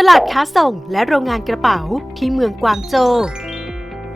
ตลาดค้าส่งและโรงงานกระเป๋าที่เมืองกวางโจว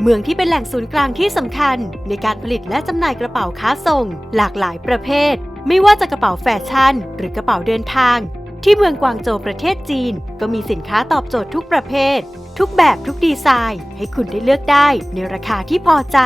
เมืองที่เป็นแหล่งศูนย์กลางที่สำคัญ ในการผลิตและจำหน่ายกระเป๋าค้าส่ง หลากหลายประเภท ไม่ว่าจะกระเป๋าแฟชั่น หรือกระเป๋าเดินทาง ที่เมืองกวางโจวประเทศจีน ก็มีสินค้าตอบโจทย์ทุกประเภท ทุกแบบทุกดีไซน์ ให้คุณได้เลือกได้ในราคาที่พอใจ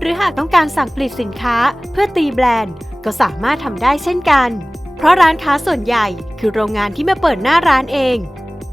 หรือหากต้องการสั่งผลิตสินค้าเพื่อตีแบรนด์ ก็สามารถทำได้เช่นกัน เพราะร้านค้าส่วนใหญ่ คือโรงงานที่มาเปิดหน้าร้านเอง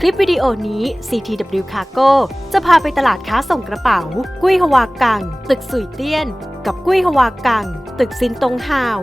ลิปวิดีโอนี้ CTW Cargo จะพาไปตลาดค้าส่งกระเป๋า กุ้ยฮวากัง ตึกสุยเตี้ยน กับกุ้ยฮวากัง ตึกซินตงฮาว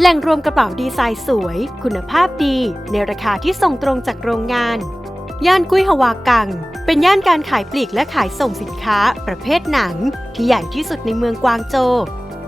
แหล่งรวมกระเป๋าดีไซน์สวย คุณภาพดี ในราคาที่ส่งตรงจากโรงงาน ย่านกุ้ยฮวากัง เป็นย่านการขายปลีกและขายส่งสินค้า ประเภทหนัง ที่ใหญ่ที่สุดในเมืองกวางโจว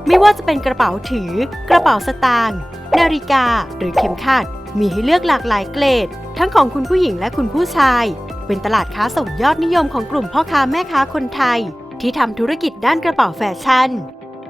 ไม่ว่าจะเป็นกระเป๋าถือ กระเป๋าสตางค์นาฬิกา หรือเข็มขัด มีให้เลือกหลากหลายเกรด ทั้งของคุณผู้หญิงและคุณผู้ชาย เป็นตลาดค้าส่งยอดนิยมของกลุ่มพ่อค้าแม่ค้าคนไทย ที่ทำธุรกิจด้านกระเป๋าแฟชั่น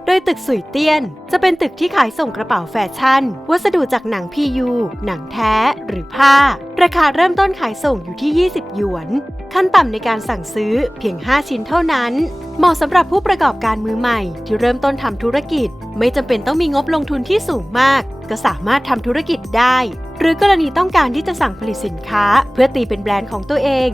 โดยตึกสุยเตี้ยน จะเป็นตึกที่ขายส่งกระเป๋าแฟชั่น วัสดุจากหนัง PU หนังแท้ หรือผ้า ราคาเริ่มต้นขายส่งอยู่ที่ 20 หยวน ขั้นต่ำในการสั่งซื้อเพียง 5 ชิ้นเท่านั้นเหมาะสำหรับผู้ประกอบการมือใหม่ ที่เริ่มต้นทำธุรกิจ ไม่จำเป็นต้องมีงบลงทุนที่สูงมาก ก็สามารถทำธุรกิจได้ หรือกรณีต้องการที่จะสั่งผลิตสินค้า เพื่อตีเป็นแบรนด์ของตัวเอง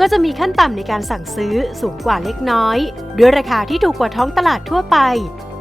ก็จะมีขั้นต่ำในการสั่งซื้อสูงกว่าเล็กน้อย ด้วยราคาที่ถูกกว่าท้องตลาดทั่วไป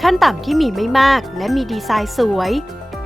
ขั้นต่ำที่มีไม่มากและมีดีไซน์สวย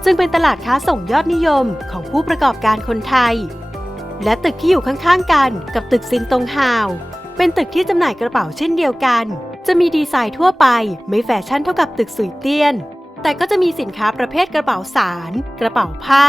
จึงเป็นตลาดค้าส่งยอดนิยมของผู้ประกอบการคนไทย และตึกที่อยู่ข้างๆกันกับตึกซินตงฮาว เป็นตึกที่จำหน่ายกระเป๋าเช่นเดียวกัน จะมีดีไซน์ทั่วไป ไม่แฟชั่นเท่ากับตึกสุยเตี้ยน แต่ก็จะมีสินค้าประเภทกระเป๋าสาร กระเป๋าผ้า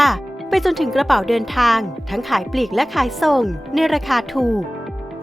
ไปจนถึงกระเป๋าเดินทาง ทั้งขายปลีกและขายส่ง ในราคาถูก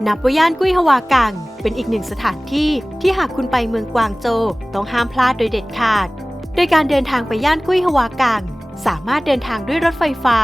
นับว่าย่านกุ้ยฮวากัง เป็นอีกหนึ่งสถานที่ที่หากคุณไปเมืองกวางโจวต้องห้ามพลาดโดยเด็ดขาด โดยการเดินทางไปย่านกุ้ยฮวากัง สามารถเดินทางด้วยรถไฟฟ้า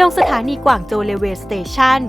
ลงสถานีกวางโจวเลเวสเตชัน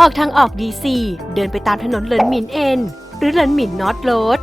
ออกทางออกดีซีเดินไปตามถนนเหลินหมินเอ็นหรือเหลินหมินนอตโรด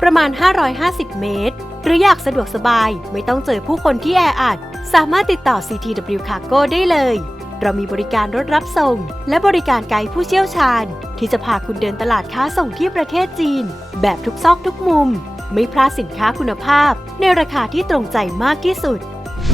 ประมาณ 550 เมตร หรืออยากสะดวกสบายไม่ต้องเจอผู้คนที่แออัด สามารถติดต่อ CTW Cargo ได้เลย เรามีบริการรถรับส่ง และบริการไกด์ผู้เชี่ยวชาญ ที่จะพาคุณเดินตลาดค้าส่งที่ประเทศจีน แบบทุกซอกทุกมุม ไม่พลาดสินค้าคุณภาพ ในราคาที่ตรงใจมากที่สุด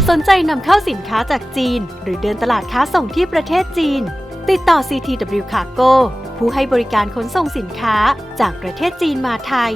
สนใจนำเข้าสินค้าจากจีน หรือเดินตลาดค้าส่งที่ประเทศจีน ติดต่อ CTW Cargo ผู้ให้บริการขนส่งสินค้าจากประเทศจีนมาไทย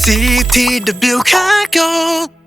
CTW Cargo